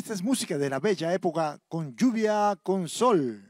Esta es música de la bella época con lluvia, con sol.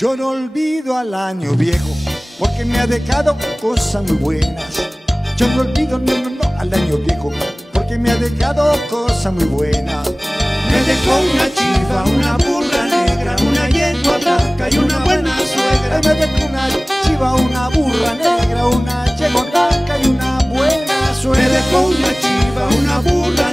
Yo no olvido al año viejo, porque me ha dejado cosas muy buenas. Yo no olvido, no, no, no, al año viejo, porque me ha dejado cosas muy buenas. Me dejó una chiva, una burra negra, una yegua blanca y una buena suegra. Me dejó una chiva, una burra negra, una yegua blanca y una buena Me suegra. dejó una chiva, una burra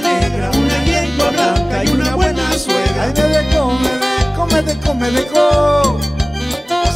negra, una yegua blanca y una buena Ay, suegra. me dejó, me dejó, me dejó, me dejó.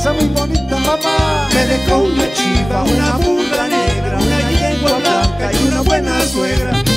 Bonita, mamá. Me dejó una chiva, una burra negra, una yegua blanca y una buena suegra.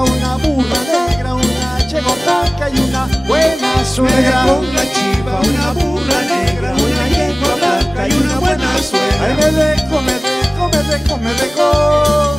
Una burra negra, una yegua blanca y una buena Me suegra. una chiva, una burra negra, una yegua blanca y una buena Ay, suegra. me dejó, me dejó, me dejó, me dejó.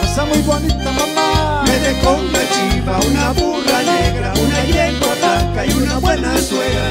Cosa muy bonita, mamá. Me dejó una chiva, una burra negra, una yegua blanca y una buena suegra.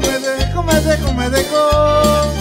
Me dejo, me dejo, me dejo.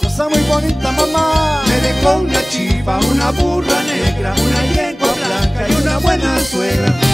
Cosa muy bonita, mamá. Me dejó una chiva, una burra negra, una yegua blanca y una buena suegra.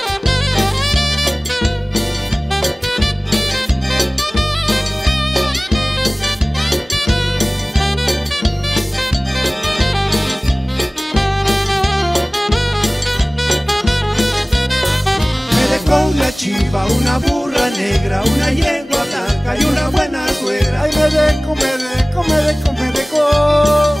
Chiva, una burra negra, una yegua blanca y una buena suegra. Ay, me dejo, me dejo, me dejo, me dejo.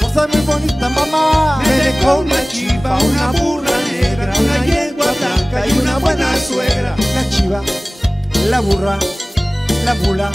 Cosa muy bonita, mamá. Me dejó una chiva, una burra negra, una yegua blanca y una buena suegra. La chiva, la burra, la mula,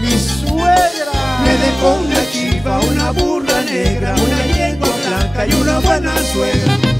mi suegra. Me dejó una chiva, una burra negra, una yegua blanca y una buena suegra.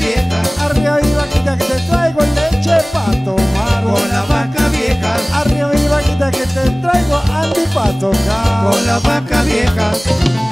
vieja. Arriba viva quita que te traigo leche pa' tomar. Con la vaca vieja. Arriba viva quita que te traigo anti pa' tocar. Con la vaca vieja.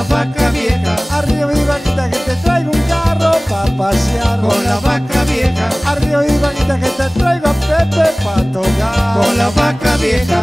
la vaca vieja. Arriba y vaquita que te traigo un carro para pasear. Con la vaca vieja. Arriba y vaquita que te traigo a Pepe para tocar. Con la vaca vieja.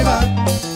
llevar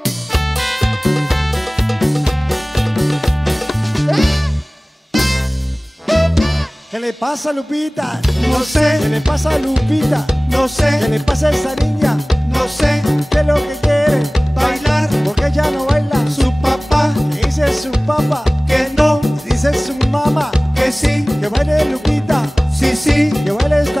pasa Lupita? No sé. ¿Qué le pasa a Lupita? No ¿Qué sé, le pasa a esa niña? no sé, ¿Qué es lo que quiere? bailar Porque ella no baila. su papá, ¿Qué dice su papá? que no, Dice su mamá. que sí, Que baile Lupita. sí, sí, Que baile esta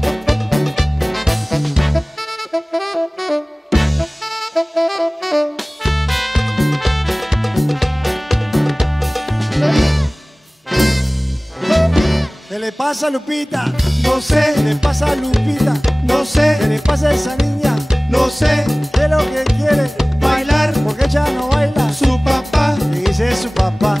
pasa Lupita? No sé, ¿Qué le pasa Lupita? no ¿Qué sé, le pasa a esa niña? no sé, ¿Qué es lo que quiere? bailar Porque ella no baila. su papá, ¿Qué dice su papá?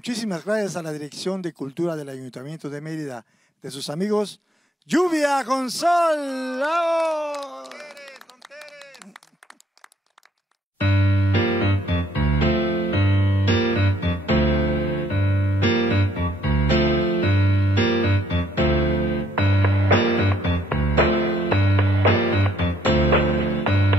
Muchísimas gracias a la Dirección de Cultura del Ayuntamiento de Mérida, de sus amigos Lluvia. ¡Bravo!